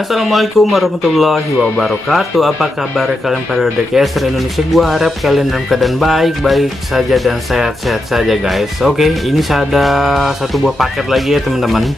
Assalamualaikum warahmatullahi wabarakatuh. Apa kabar kalian pada DKS Indonesia? Gua harap kalian dalam keadaan baik-baik saja dan sehat-sehat saja guys. Oke ini saya ada satu buah paket lagi ya teman-teman.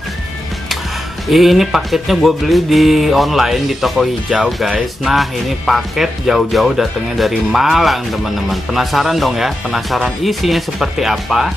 Ini paketnya gue beli di online di toko hijau guys. Nah ini paket jauh-jauh datangnya dari Malang teman-teman. Penasaran dong ya? Penasaran isinya seperti apa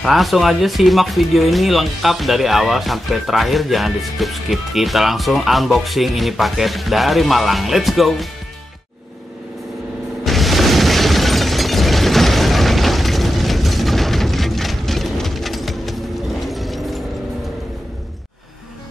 Langsung aja simak video ini lengkap dari awal sampai terakhir jangan di skip-skip. Kita langsung unboxing ini paket dari Malang. Let's go.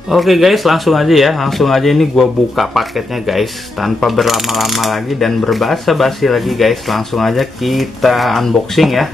Oke okay guys, langsung aja ya. Langsung aja ini gue buka paketnya guys, tanpa berlama-lama lagi dan berbahasa basi lagi guys. Langsung aja kita unboxing ya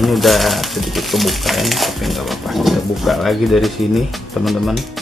ini udah sedikit kebuka ini tapi nggak apa-apa. Kita buka lagi dari sini teman-teman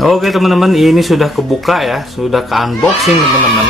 Oke teman-teman ini sudah kebuka ya. Sudah ke unboxing teman-teman.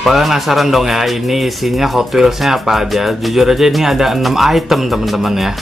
Penasaran dong ya ini isinya Hot Wheelsnya apa aja? Jujur aja ini ada 6 item teman-teman ya.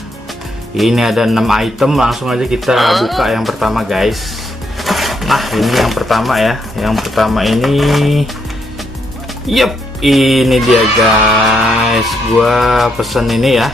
Ini ada 6 item langsung aja kita buka yang pertama guys. Nah ini yang pertama ya. Yang pertama ini Yup ini dia guys. Gua pesen ini ya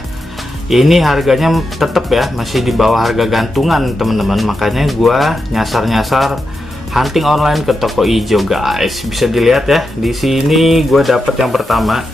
ini harganya tetap ya masih di bawah harga gantungan teman-teman. Makanya gua nyasar-nyasar hunting online ke toko hijau guys. Bisa dilihat ya di sini gua dapat yang pertama.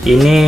Ini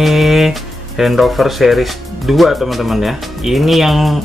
Land Rover series 2 teman-teman ya. Ini yang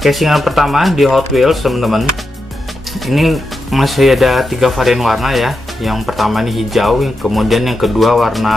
casingan pertama di Hot Wheels teman-teman. Ini masih ada tiga varian warna ya. Yang pertama ini hijau kemudian yang kedua warna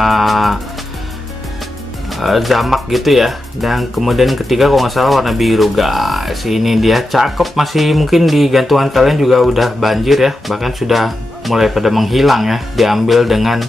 uh, zamak gitu ya. Dan kemudian ketiga kalau nggak salah warna biru guys. Ini dia cakep masih mungkin di gantungan kalian juga udah banjir ya. Bahkan sudah mulai pada menghilang ya. Diambil dengan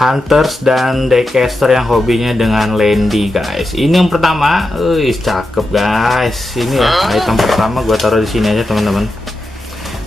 hunters dan daycaster yang hobinya dengan landy guys. Ini yang pertama. Uh, cakep guys. Ini ya item pertama gua taruh di sini aja teman-teman.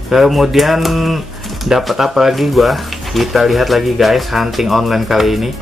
Kemudian dapat apa lagi gua? Kita lihat lagi guys hunting online kali ini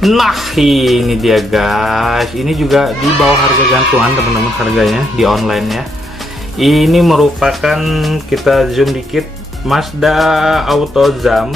Nah ini dia guys. Ini juga di bawah harga gantungan teman-teman harganya di online ya. Ini merupakan kita zoom dikit Mazda Auto Zam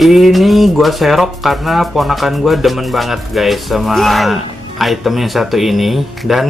Ini gua serok karena ponakan gua demen banget guys sama item yang satu ini. Dan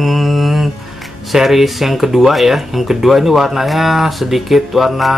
series yang kedua ya. Yang kedua ini warnanya sedikit warna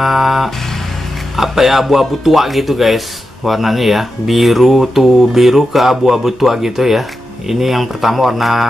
apa ya abu-abu tua gitu guys warnanya ya. Biru tuh biru ke abu-abu tua gitu ya. Ini yang pertama warna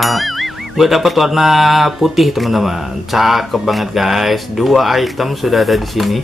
gue dapat warna putih teman-teman. Cakep banget guys. Dua item sudah ada di sini.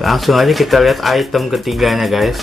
Langsung aja kita lihat item ketiganya guys.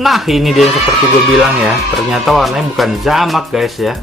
Nah ini dia seperti gue bilang ya. Ternyata warnanya bukan zamak guys ya.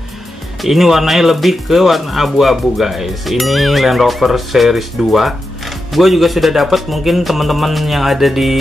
Ini warnanya lebih ke warna abu-abu guys. Ini Land Rover series 2 gue juga sudah dapat mungkin teman-teman yang ada di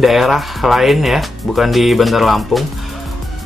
daerah lain ya bukan di Bandar Lampung.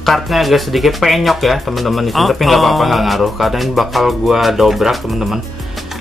Kartnya agak sedikit penyok ya teman-teman itu oh, tapi nggak apa-apa nggak ngaruh. Karena ini bakal gua dobrak teman-teman.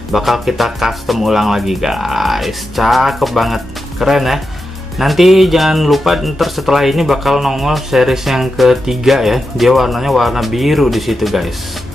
Bakal kita custom ulang lagi guys. Cakep banget. Keren ya. Nanti jangan lupa ntar setelah ini bakal nongol series yang ketiga ya. Dia warnanya warna biru di situ guys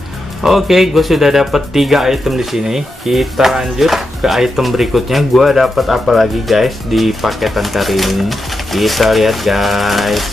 Oke, gue sudah dapat tiga item di sini. Kita lanjut ke item berikutnya. Gue dapat apa lagi guys di paketan kali ini? Kita lihat guys.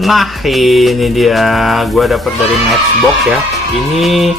Nah, ini dia. Gue dapat dari Matchbox ya. Ini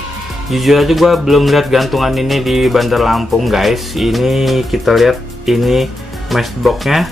jujur aja gue belum lihat gantungan ini di Bandar Lampung guys ini kita lihat ini matchboxnya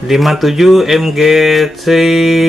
57 MGC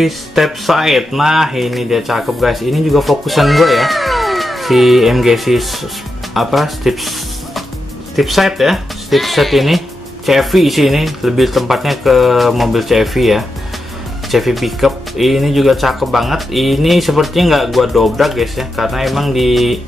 step side. Nah ini dia cakep guys. Ini juga fokusan gue ya. Si MGC apa step step side ya. Step side ini. Chevy sini lebih tempatnya ke mobil Chevy ya. Chevy pickup. Ini juga cakep banget. Ini sepertinya nggak gua dobrak guys ya. Karena emang di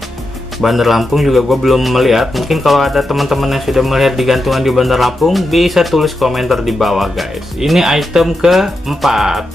Bandar Lampung juga gue belum melihat. Mungkin kalau ada teman-teman yang sudah melihat digantungan di Bandar Lampung bisa tulis komentar di bawah guys. Ini item keempat.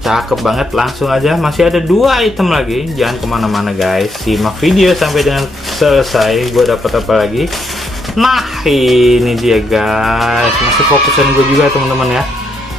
Cakep banget langsung aja. Masih ada dua item lagi. Jangan ke mana-mana guys. Simak video sampai dengan selesai. Gue dapat apa lagi? Nah ini dia guys. Masih fokusan gue juga teman-teman ya.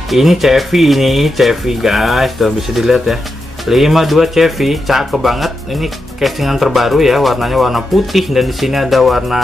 Ini Chevy ini Chevy guys. Tuh bisa dilihat ya. 52 Chevy cakep banget. Ini casingan terbaru ya warnanya warna putih dan di sini ada warna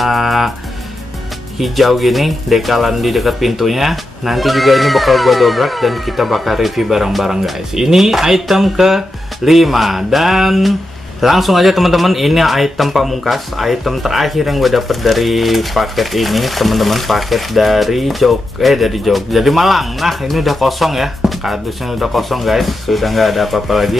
hijau gini dekalan di dekat pintunya. Nanti juga ini bakal gua dobrak dan kita bakal review barang-barang guys. Ini item ke 5 dan langsung aja teman-teman ini item pamungkas item terakhir yang gue dapet dari paket ini teman-teman paket dari jog eh dari jog jadi Malang. Nah ini udah kosong ya kardusnya udah kosong guys sudah nggak ada apa-apa lagi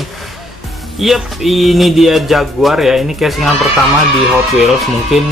Yep, ini dia Jaguar ya. Ini casingan pertama di Hot Wheels. Mungkin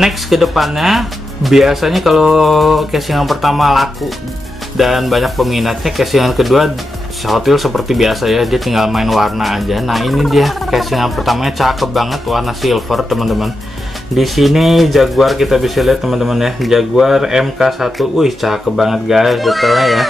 next ke depannya biasanya kalau casingan pertama laku dan banyak peminatnya, casingan kedua Hot Wheels seperti biasa ya. Dia tinggal main warna aja. Nah, ini dia casingan pertamanya cakep banget warna silver, teman-teman. Di sini Jaguar kita bisa lihat teman-teman ya. Jaguar MK1. Wih, cakep banget guys detailnya ya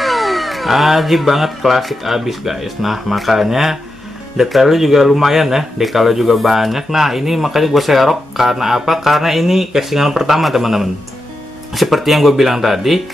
ajib banget klasik abis guys nah makanya detailnya juga lumayan ya dekalnya juga banyak. Nah ini makanya gue serok karena apa? Karena ini casingan pertama teman-teman. Seperti yang gue bilang tadi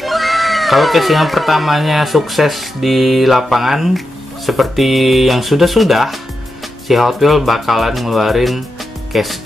kalau casingan pertamanya sukses di lapangan seperti yang sudah-sudah si Hot Wheels bakalan ngeluarin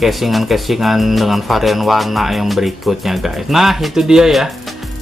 casingan-casingan dengan varian warna yang berikutnya guys. Nah itu dia ya.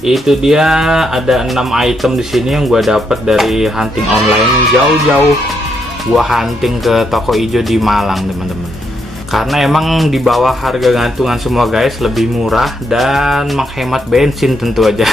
Itu dia ada enam item di sini yang gue dapat dari hunting online. Jauh-jauh gue hunting ke toko hijau di Malang teman-teman. Karena emang di bawah harga gantungan semua guys lebih murah dan menghemat bensin tentu aja.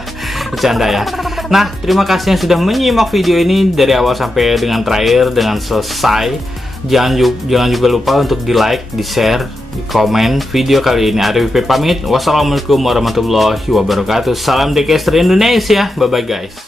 Bercanda ya. Nah terima kasih yang sudah menyimak video ini dari awal sampai dengan terakhir dengan selesai. Jangan juga, jangan juga lupa untuk di like di share di komen video kali ini. Arif pamit. Wassalamualaikum warahmatullahi wabarakatuh. Salam dekester Indonesia. Bye bye guys